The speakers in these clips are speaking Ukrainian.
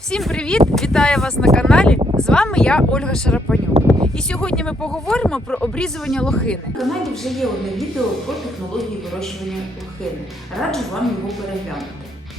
Всім привіт! Вітаю вас на каналі. З вами я, Ольга Шарапанюк. І сьогодні ми поговоримо про обрізування лохини. На каналі вже є одне відео про технологію вирощування лохини. Раджу вам його переглянути.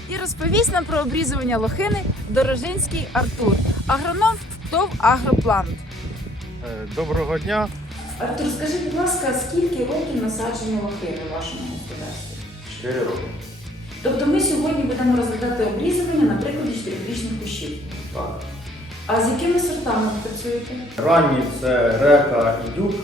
І розповість нам про обрізування лохини Дорожинський Артур, агроном ТОВ Агроплант. Е, Доброго дня. Артур, скажи, будь ласка, скільки років насадження лохини в вашому господарстві? 4 роки. Тобто ми сьогодні будемо розглядати обрізування на прикладі чотирирічних кущів. Так. А з якими сортами ви працюєте? Ранні це река і дюк,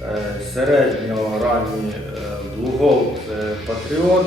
е, середньо ранні е, це Патріот,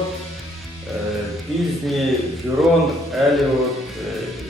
е, пізні Хюрон, Еліот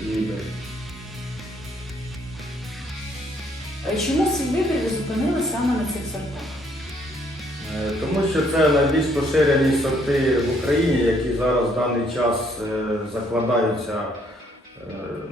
і Ібер. Чому свій вибір зупинили саме на цих сортах? Що це найбільш поширені сорти в Україні, які зараз в даний час е, закладаються е,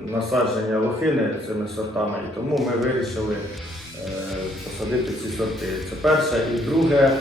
насадження лохини цими сортами, і тому ми вирішили е, посадити ці сорти. Це перше. І друге,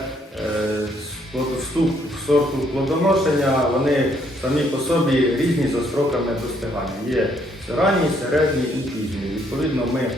вступ в сорту плодоношення, вони самі по собі різні за строками достигання. Є ранні, середні і пізні. Відповідно, ми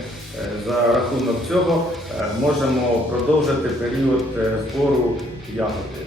за рахунок цього можемо продовжити період збору ягоди.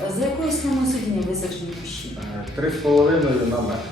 Е, За якою схемою сидіння висаджені кущі? Е, Три з половиною на метр.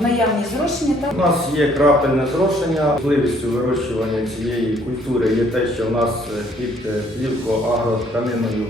Наявні зрошення та У нас є крапельне зрошення. Можливістю вирощування цієї культури є те, що в нас е, під плівко-агротканиною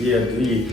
є дві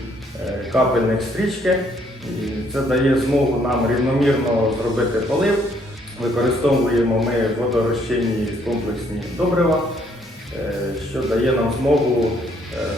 капельних стрічки. І це дає змогу нам рівномірно зробити полив. Використовуємо ми водорозчинні комплексні добрива, що дає нам змогу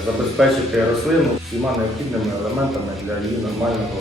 забезпечити рослину всіма необхідними елементами для її нормального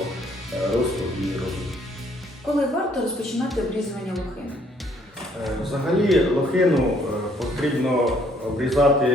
е, росту і розвитку. коли варто розпочинати обрізування лохини? Е, Взагалі лохину е, потрібно обрізати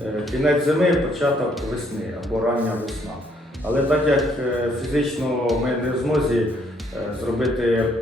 е, кінець зими, початок весни або рання весна. Але так як е, фізично ми не в змозі е, зробити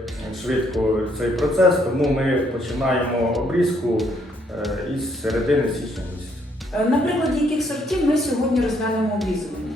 швидко цей процес, тому ми починаємо обрізку е, із середини січня місяця. Е, На прикладі яких сортів ми сьогодні розглянемо обрізування?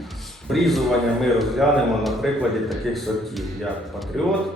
Обрізування ми розглянемо на прикладі таких сортів, як Патріот,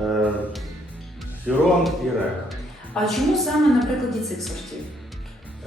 е, Хюрон і Река. А чому саме на прикладі цих сортів?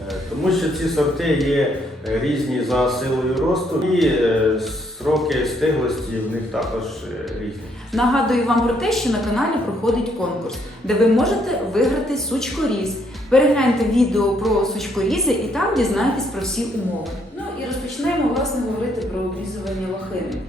Е, Тому що ці сорти є е, різні за силою росту і е, сроки стиглості в них також е, різні. Нагадую вам про те, що на каналі проходить конкурс, де ви можете виграти сучкоріз. Перегляньте відео про сучкорізи і там дізнаєтесь про всі умови. Ну і розпочнемо власне говорити про обрізування лохини.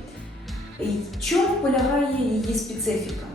В чому полягає її специфіка?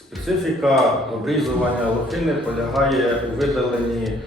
Специфіка обрізування лохини полягає у видаленні е,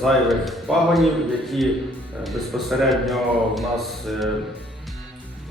зайвих пагонів, які е, безпосередньо в нас е,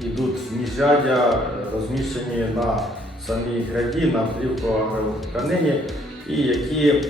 йдуть в міжряддя, е, розміщені на самій гряді, на плівкоагротканині, і які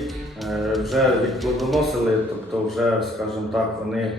вже відплодоносили, тобто вже, скажімо так, вони е,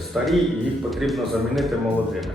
старі і їх потрібно замінити молодими.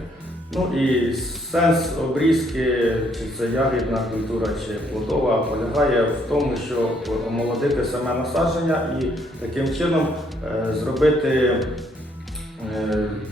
Ну і сенс обрізки, чи це ягідна культура, чи плодова, полягає в тому, щоб омолодити саме насадження і таким чином е, зробити е,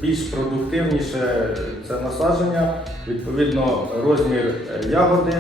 більш продуктивніше це насадження. Відповідно, розмір е, ягоди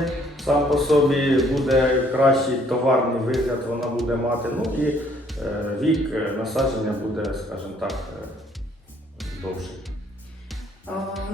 сам по собі буде кращий, товарний вигляд вона буде мати. Ну і е, вік е, насадження буде, скажімо так, е, довший.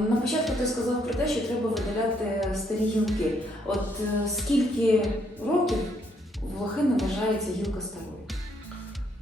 На початку ти сказав про те, що треба видаляти старі гілки. От скільки років в лохини вважається гілка старою?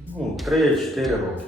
Ну, 3-4 роки.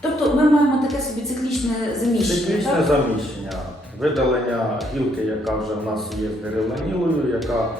Тобто ми маємо таке собі циклічне заміщення. Циклічне так? заміщення, видалення гілки, яка вже в нас є деревнанілою, яка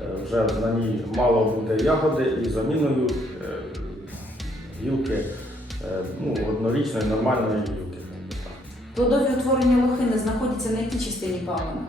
е, вже на ній мало буде ягоди, і заміною е, гілки е, ну, однорічної нормальної гілки. Плодові утворення лохини знаходяться на якій частині пагона?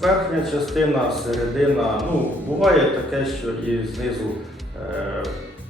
Верхня частина, середина, ну, буває таке, що і знизу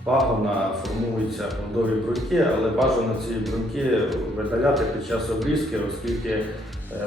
пагона формуються плодові бруньки, але бажано ці бруньки видаляти під час обрізки, оскільки е,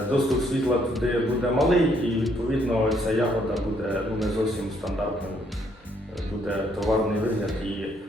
доступ світла туди буде малий і відповідно ця ягода буде ну, не зовсім стандартним, е, буде товарний вигляд і е,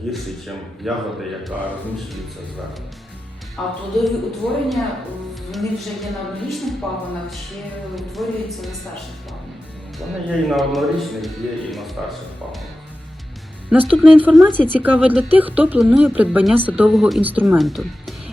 гірший, ніж ягода, яка розміщується зверху. А плодові утворення в них вже є на однорічних пагонах чи утворюються на старших пагонах? Вони є і на однорічних, є і на старших пагонах. Наступна інформація цікава для тих, хто планує придбання садового інструменту.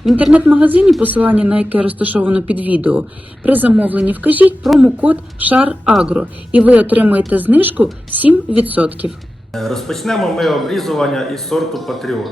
В інтернет-магазині, посилання на яке розташовано під відео, при замовленні вкажіть промокод ШАРАГРО і ви отримаєте знижку 7%. Е, Розпочнемо ми обрізування із сорту Патріот.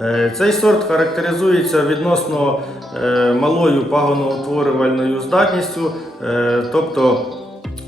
Е, Цей сорт характеризується відносно е, малою пагоноутворювальною здатністю, е, тобто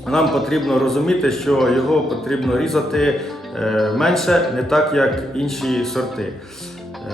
нам потрібно розуміти, що його потрібно різати е, менше, не так як інші сорти.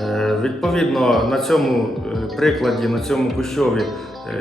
Е, Відповідно, на цьому е, прикладі, на цьому кущові,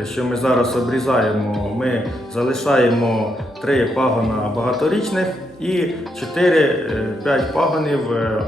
що ми зараз обрізаємо, ми залишаємо три пагона багаторічних і 4-5 пагонів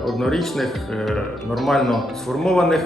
однорічних, нормально сформованих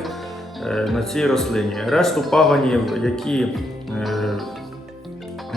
на цій рослині. Решту пагонів, які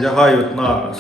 лягають на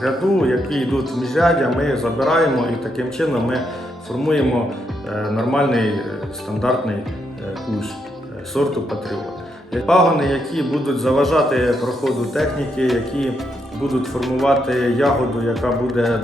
гряду, які йдуть в міжряддя, ми забираємо і таким чином ми формуємо е, нормальний е, стандартний е, кущ е, сорту Патріот. Пагони, які будуть заважати проходу техніки, які будуть формувати ягоду, яка буде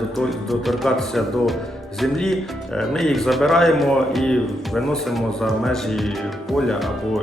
доторкатися до землі, е, ми їх забираємо і виносимо за межі поля або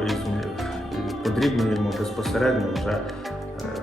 подрібнюємо безпосередньо вже е,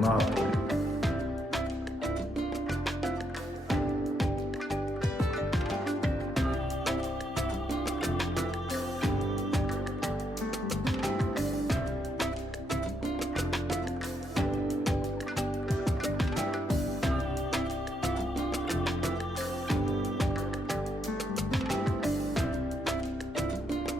на полі.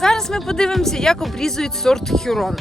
Зараз ми подивимося, як обрізують сорт Хюрон.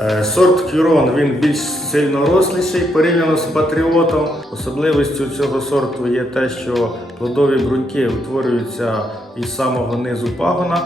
Е, Сорт Кюрон він більш сильно росліший порівняно з патріотом. Особливістю цього сорту є те, що плодові бруньки утворюються із самого низу пагона,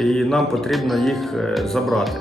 і нам потрібно їх е, забрати.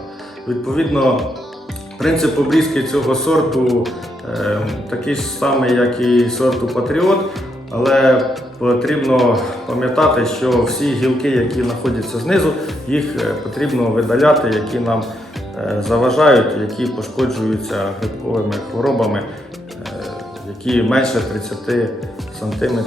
Відповідно, принцип обрізки цього сорту е, такий самий, як і сорту Патріот, але потрібно пам'ятати, що всі гілки, які знаходяться знизу, їх е, потрібно видаляти, які нам е, заважають, які пошкоджуються грибковими хворобами, е, які менше 30 см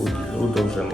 у, у довжину.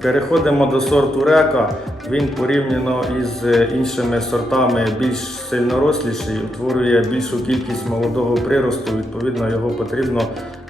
Переходимо до сорту река. Він порівняно із іншими сортами більш сильноросліший, утворює більшу кількість молодого приросту. Відповідно, його потрібно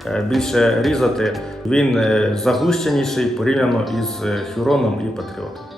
е, більше різати. Він е, загущеніший порівняно із е, хюроном і патріотом.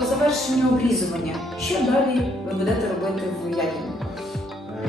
По завершенню обрізування, що далі ви будете робити в ягіднику?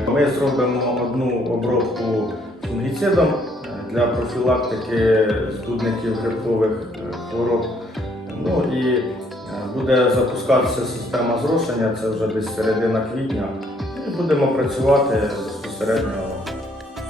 Ми зробимо одну обробку фунгіцидом е, для профілактики студників грибкових е, хвороб. Ну і е, буде запускатися система зрошення, це вже десь середина квітня. І будемо працювати безпосередньо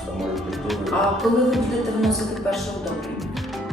самою культурою. А коли ви будете вносити перше удобрення?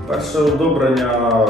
Перше одобрення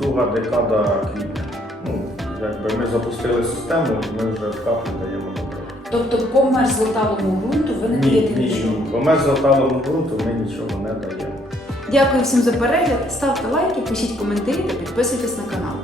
друга декада квітня. Ну, якби ми запустили систему, ми вже в каплю даємо добро. Тобто по мерзлоталому ґрунту ви не Ні, даєте ні, нічого? ні. По мерзлоталому ґрунту ми нічого не даємо. Дякую всім за перегляд. Ставте лайки, пишіть коментарі та підписуйтесь на канал.